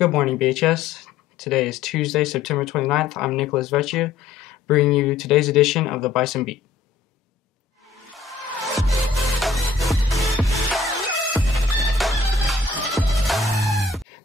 Good morning, BHS. Today is Tuesday, September 29th. I'm Nicholas Vecchia, bringing you today's edition of the Bison Beat.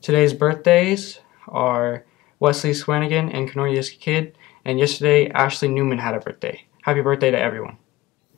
Today's birthdays are Wesley Swanigan and Cornelius Kidd, and yesterday Ashley Newman had a birthday. Happy birthday to everyone.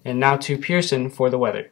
And now to Pearson for the weather.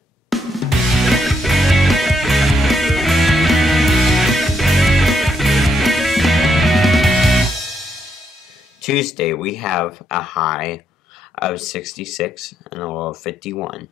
Tuesday, we have a high of 66 and a low of 51.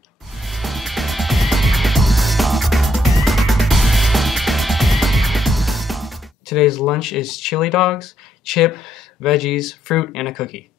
Today's lunch is chili dogs, chip, veggies, fruit, and a cookie.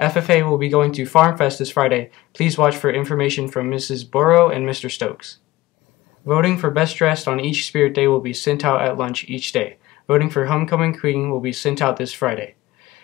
FFA will be going to Farm Fest this Friday. Please watch for information from Mrs. Burrow and Mr. Stokes. Voting for Best Dressed on each Spirit Day will be sent out at lunch each day. Voting for Homecoming Queen will be sent out this Friday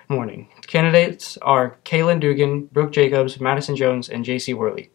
morning. Candidates are Kaylin Dugan, Brooke Jacobs, Madison Jones, and JC Worley.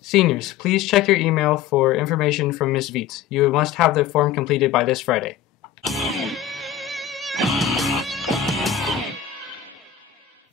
Seniors, please check your email for information from Ms. Viets. You must have the form completed by this Friday.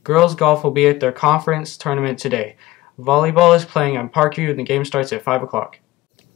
Girls golf will be at their conference tournament today. Volleyball is playing on Parkview and the game starts at 5 o'clock.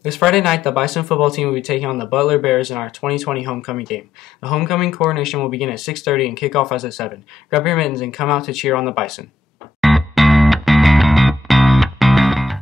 This Friday night, the Bison football team will be taking on the Butler Bears in our 2020 homecoming game. The homecoming coronation will begin at 6.30 and kick off as at 7. Grab your mittens and come out to cheer on the Bison.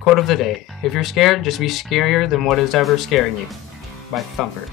Quote of the day. If you're scared, just be scarier than what is ever scaring you. By Thumper.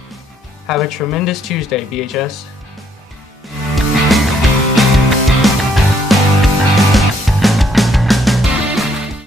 Have a tremendous Tuesday, BHS.